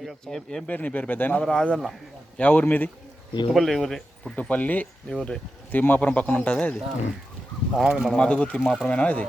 ఏ- పేరు నీ పేరు పెద్ద రాజన్న. యా ఊరు మీది? ఇటుపల్లి ఊరే. పుట్టుపల్లి. ఊరే. తిమ్మాపురం పక్కన ఉంటుందా ఇది? మదుగు తిమ్మాపురమేనా ఇది?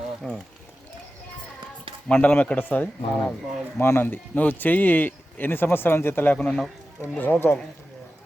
మండలం ఎక్కడ వస్తుంది మానంది. నువ్వు చెయ్యి ఎన్ని సంవత్సరాల నుంచి ఎత్త లేకుండా ఉన్నావు? రెండు సంవత్సరాలు.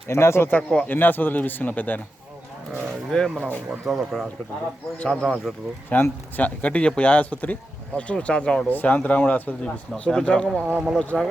ఎన్ని ఆసుపత్రి తక్కువ. ఎన్ని ఆసుపత్రులు చూపిస్తున్నావు పెద్ద ఆయన ఇదే మనం వద్దాం అక్కడ హాస్పిటల్. శాంతం హాస్పిటల్. శాంత్ గట్టి చెప్పు యా ఆసుపత్రి? ఫస్ట్ శాంతరాముడు. శాంతరాముడు ఆసుపత్రి చూపిస్తున్నావు. చూపించాక మళ్ళీ వచ్చినాక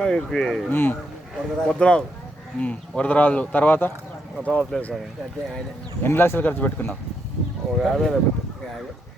ఉమ్, వరదరాళ్ళు తర్వాత? తర్వాత లేదు సార్. ఎన్ని లక్షలు ఖర్చు పెట్టుకున్నావు? ఒక యాభై వేలు పెట్టి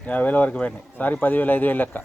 యాభై వేల వరకు పోయినాయి. సారి పదివేలు ఐదు వేలు లెక్క.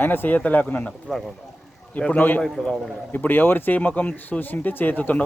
అయినా చెయ్యత లేకుండా ఇప్పుడు నువ్వు ఇప్పుడు ఎవరు చేయి ముఖం చూసింటే చేస్తాం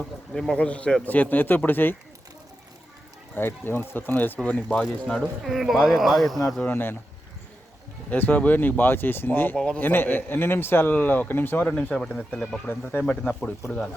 చేతు ఎత్తు. ఇప్పుడు చేయి. రైట్. దేవుని స్తోత్రం. యేసుప్రభు నీకు బాగా చేసినాడు. బాగా బాగా ఎత్తున్నాడు చూడండి ఆయన. యేసుప్రభు నీకు బాగా చేసింది. ఎన్ని ఎన్ని నిమిషాలు ఒక నిమిషం రెండు నిమిషాలు పట్టింది ఎత్తలేపు అప్పుడు ఎంత టైం పట్టింది అప్పుడు? ఇప్పుడు కాదు.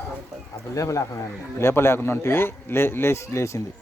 లేపలేకుండా ఉంటివి లే లేచి లేచింది.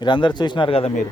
మీరు అందరు చూసినారు కదా మీరు?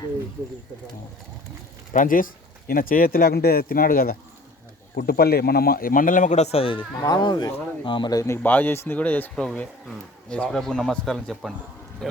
ఫ్రాంచీస్ ఈయన చేయెత్తి లేకుంటే తినాడు కదా? పుట్టుపల్లి మన మండలం కూడా వస్తుంది ఇది. మరి నీకు బాగా చేసింది కూడా యేసుప్రభువే యేసుప్రభు నమస్కారం చెప్పండి.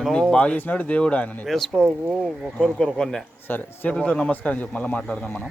నీకు బాగా చేసినాడు దేవుడు ఆయన నీకు. వేసుకోకు కోరుకోరు కొన్నే. సరే చేతులతో నమస్కారం చెప్పు మళ్ళీ మాట్లాడదాం మనం.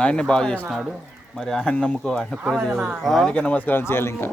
ఆయన్నే బాగా చేసినాడు. మరి ఆయన నమ్ముకో ఆయన కూడా దేవుడు. ఆయనకే నమస్కారం చేయాలి ఇంకా.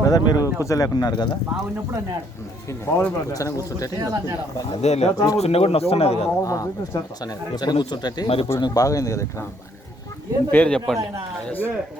బ్రదర్ మీరు కూర్చోలేకున్నారు కదా? అదే కూర్చున్నా కూడా నొస్తున్నది కదా. మరి ఇప్పుడు నీకు బాగైంది కదా ఇట్లా పేరు చెప్పండి.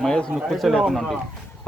మహేష్ నువ్వు కూర్చోలేకుండా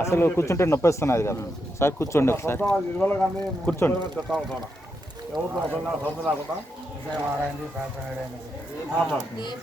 అసలు కూర్చుంటే నొప్పి వస్తున్నది కదా. సార్ కూర్చోండి ఒకసారి. కూర్చోండి.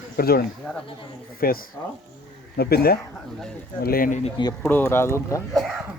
ఇక్కడ చూడండి. ఫేస్ నొప్పిందే? లేండి నీకు ఎప్పుడు రాదు ఇంకా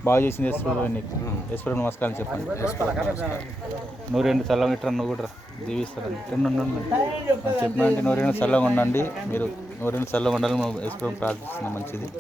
బాగా చేసింది యశ్వరు నీకు. యశ్వరు నమస్కారం చెప్పండి. నువ్వు రెండు చల్లగా ఇట్రా నువ్వు కూడా. దీవిస్తాను రెండు ఉండండి చెప్పిన అంటే నూరేళ్ళు చల్లగా ఉండండి. మీరు ఎవరైనా చల్లగా ఉండాలని యశ్వరం ప్రార్థిస్తున్నాం మంచిది.